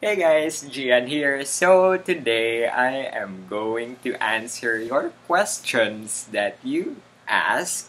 Hey guys, Gian here. So today I am going to answer your questions that you asked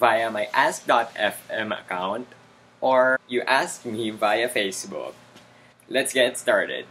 via my ask.fm account or you asked me via Facebook. Let's get started.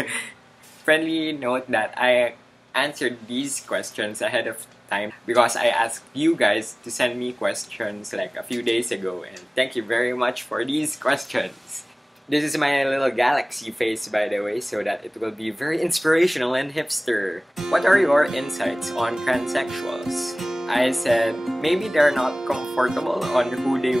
Friendly note that I answered these questions ahead of time because I asked you guys to send me questions like a few days ago and thank you very much for these questions. This is my little galaxy face, by the way, so that it will be very inspirational and hipster. What are your insights on transsexuals? I said maybe they're not comfortable on who they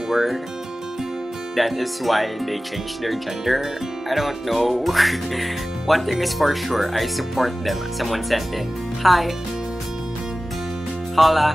were. That is why they changed their gender. I don't know. One thing is for sure, I support them. Someone sent in, Hi! Holla!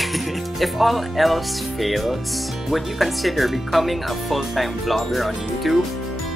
if all else fails, would you consider becoming a full-time vlogger on YouTube?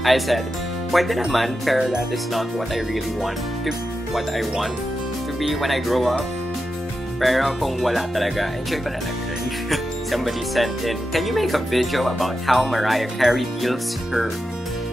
I said, pwede naman, pero that is not what I really want to, what I want to be when I grow up. Pero kung wala talaga, enjoy na lang. Somebody sent in, can you make a video about how Mariah Carey deals her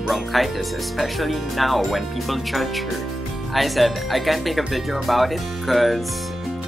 bronchitis, especially now when people judge her? I said, I can't make a video about it because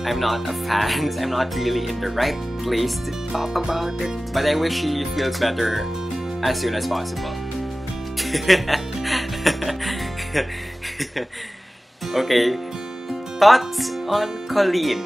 I'm not a fan. I'm not really in the right place to talk about it. But I wish she feels better as soon as possible. okay, thoughts on Colleen,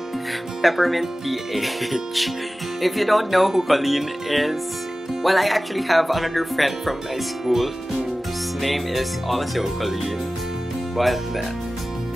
Peppermint PH. If you don't know who Colleen is, well, I actually have another friend from my school whose name is also Colleen, but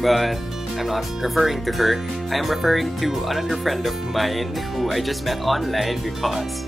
but I'm not referring to her. I am referring to another friend of mine who I just met online because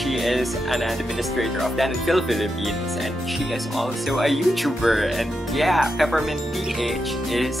she is an administrator of Dan and Phil Philippines and she is also a YouTuber and yeah, Peppermint PH is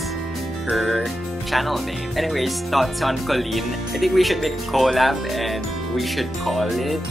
her channel name. Anyways, thoughts on Colleen. I think we should make a collab and we should call it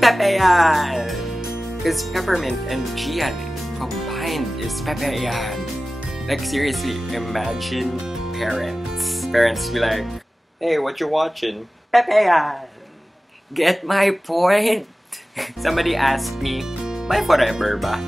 Pepeyan! Because Peppermint and Gian combined is Pepeyan. Like seriously, imagine parents. Parents be like, hey, what you watching? Pepeyan! Get my point? Somebody asked me, my forever ba?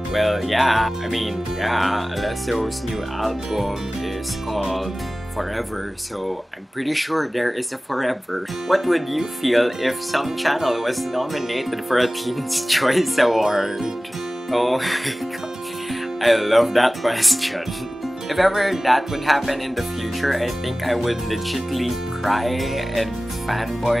Well, yeah. I mean, yeah, Alesso's new album is called Forever, so I'm pretty sure there is a forever. What would you feel if some channel was nominated for a Teen's Choice Award? Oh my god, I love that question. If ever that would happen in the future, I think I would legitly cry and fanboy,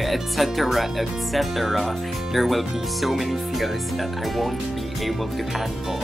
etc., etc. There will be so many feels that I won't be able to handle.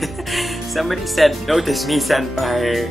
Somebody said, notice me, senpai.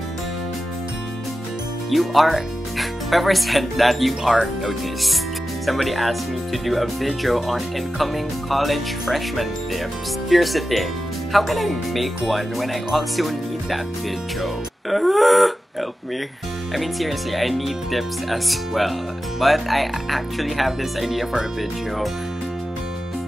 You are... Whoever said that, you are noticed. Somebody asked me to do a video on incoming college freshman tips. Here's the thing. How can I make one when I also that video? help me. I mean seriously, I need tips as well. But I actually have this idea for a video.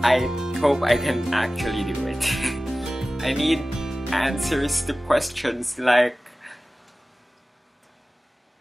I hope I can actually do it. I need answers to questions like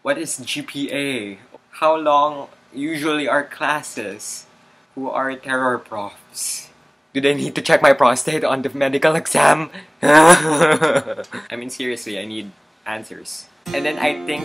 What is GPA? How long usually are classes? Who are terror profs? Do they need to check my prostate on the medical exam? I mean seriously, I need answers. And then I think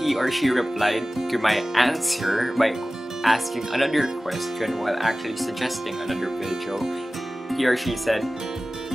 he or she replied to my answer by asking another question while actually suggesting another video. He or she said,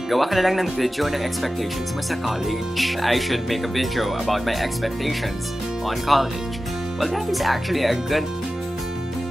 Gawa ka na lang ng video ng expectations mo sa college. I should make a video about my expectations on college. Well, that is actually a good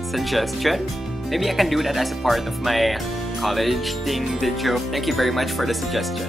suggestion. Maybe I can do that as a part of my college thing video. Thank you very much for the suggestion.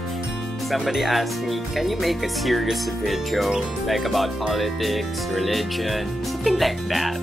Somebody asked me, can you make a serious video like about politics, religion, something like that?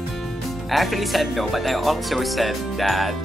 I actually said no, but I also said that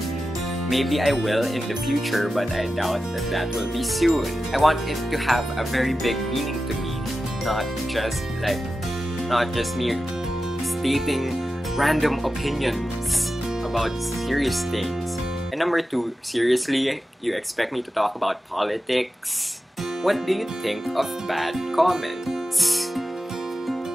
maybe I will in the future, but I doubt that that will be soon. I want it to have a very big meaning to me, not just like, not just me stating random opinions about serious things. And number two, seriously, you expect me to talk about politics? What do you think of bad comments?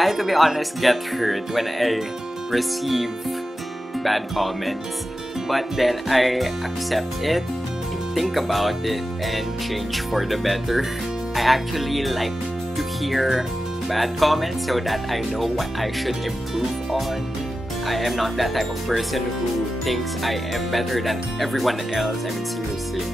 I, to be honest, get hurt when I receive bad comments, but then I accept it. think about it and change for the better. I actually like to hear bad comments so that I know what I should improve on. I am not that type of person who thinks I am better than everyone else. I mean, seriously.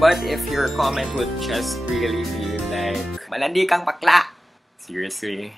But if your comment would just really be like, Malandi kang bakla! Seriously.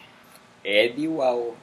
Eddie, wow.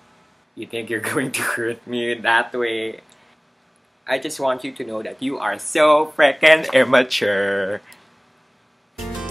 You think you're going to hurt me that way? I just want you to know that you are so freaking immature.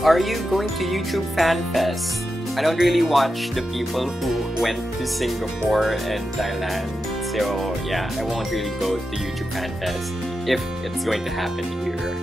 Are you going to YouTube Fan Fest? I don't really watch the people who went to Singapore and Thailand so yeah, I won't really go to YouTube FanFest if it's going to happen here.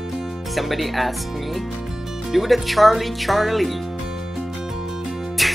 Somebody asked me, do the Charlie Charlie.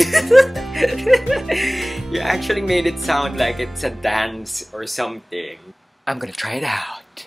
you actually made it sound like it's a dance or something. I'm gonna try it out.